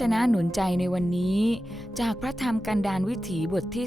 จนะหนุนใจในวันนี้ จากพระธรรมกันดารวิถีบทที่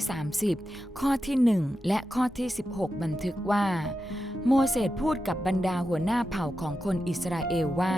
30 ข้อที่ 1 และข้อที่ 16 บันทึกว่า โมเสสพูดกับบรรดาหัวหน้าเผ่าของคนอิสราเอลว่า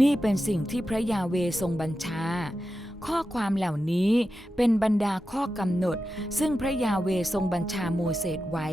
นี่เป็นสิ่งที่พระยาเวทรงบัญชา ข้อความเหล่านี้เป็นบรรดาข้อกำหนด ซึ่งพระยาเวทรงบัญชาโมเสสไว้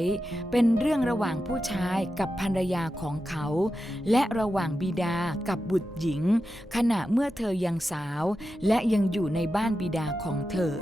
เป็นเรื่องระหว่างผู้ชายกับภรรยาของเขา และระหว่างบิดากับบุตรหญิง ขณะเมื่อเธอยังสาว และยังอยู่ในบ้านบิดาของเธอ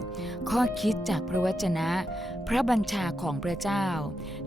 ข้อคิดจากพระวจนะ พระบัญชาของพระเจ้า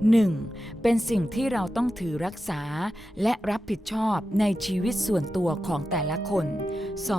1. เป็นสิ่งที่เราต้องถือรักษาและรับผิดชอบในชีวิตส่วนตัวของแต่ละคน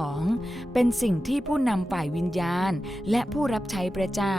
2. เป็นสิ่งที่ผู้นนำฝ่ายวิญญาณ และผู้รับใช้พระเจ้า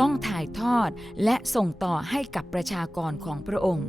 ต้องถ่ายทอดและส่งต่อให้กับประชากรของพระองค์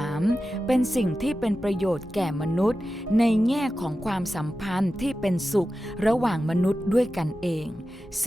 3. เป็นสิ่งที่เป็นประโยชน์แก่มนุษย์ ในแง่ของความสัมพันธ์ที่เป็นสุขระหว่างมนุษย์ด้วยกันเอง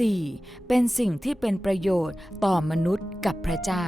4. เป็นสิ่งที่เป็นประโยชน์ต่อมนุษย์กับพระเจ้า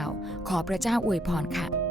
ขอพระเจ้าอวยพรค่ะ